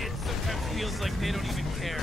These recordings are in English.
It sometimes feels like they don't even care.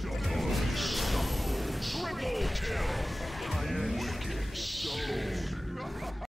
Triple kill!